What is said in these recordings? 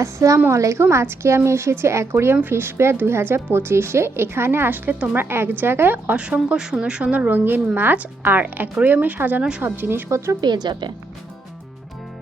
আসসালামু আলাইকুম। আজকে আমি এসেছি অ্যাকোরিয়াম ফিশ পেয়ার দুই হাজার পঁচিশে। এখানে আসলে তোমরা এক জায়গায় অসংখ্য সুন্দর সুন্দর রঙিন মাছ আর অ্যাকোরিয়ামে সাজানো সব জিনিসপত্র পেয়ে যাবে।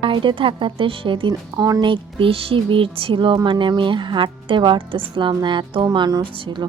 বাইরে থাকাতে সেদিন অনেক বেশি ভিড় ছিল মানে আমি হাঁটতে পারতেছিলাম না, এত মানুষ ছিল।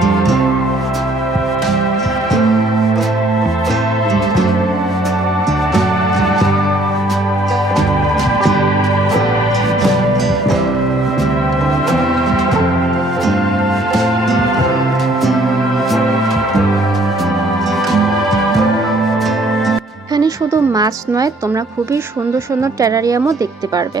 শুধু মাছ নয় তোমরা খুবই সুন্দর সুন্দর টেরারিয়ামও দেখতে পারবে।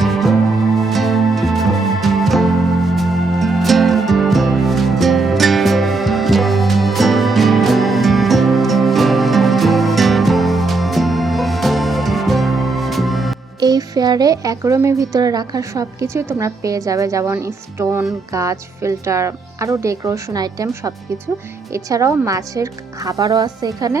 এই ফেয়ারে এক অ্যাকোরিয়ামের ভিতরে রাখার সব কিছুই তোমরা পেয়ে যাবে, যেমন স্টোন, গাছ, ফিল্টার, আরও ডেকোরেশন আইটেম সব কিছু এছাড়াও মাছের খাবারও আছে এখানে।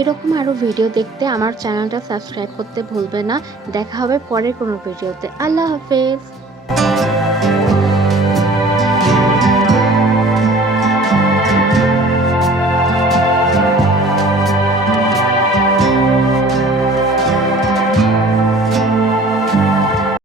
এরকম আরও ভিডিও দেখতে আমার চ্যানেলটা সাবস্ক্রাইব করতে ভুলবে না। দেখা হবে পরের কোনো ভিডিওতে আল্লাহ হাফেজ।